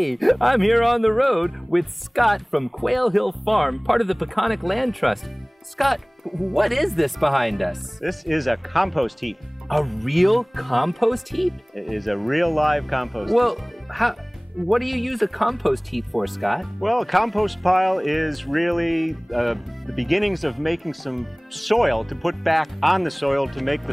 Hey, I'm here on the road with Scott from Quail Hill Farm, part of the Peconic Land Trust. Scott, what is this behind us? This is a compost heap. A real compost heap? It is a real live compost Well, how, what do you use a compost heap for, Scott? Well, a compost pile is really uh, the beginnings of making some soil to put back on the soil to make the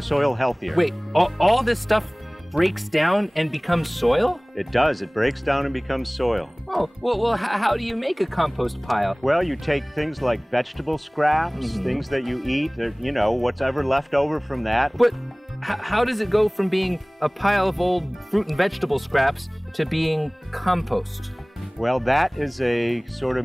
soil healthier. Wait, all, all this stuff breaks down and becomes soil? It does. It breaks down and becomes soil. Oh, well, well how do you make a compost pile? Well, you take things like vegetable scraps, Mhm. things that you eat, or, you know, whatever left over from that. But how does it go from being a pile of old fruit and vegetable scraps to being compost? Well, that is a sort of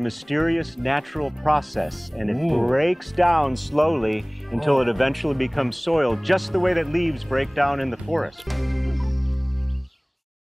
mysterious natural process, and it Ooh. breaks down slowly until Oh. it eventually becomes soil, just the way that leaves break down in the forest.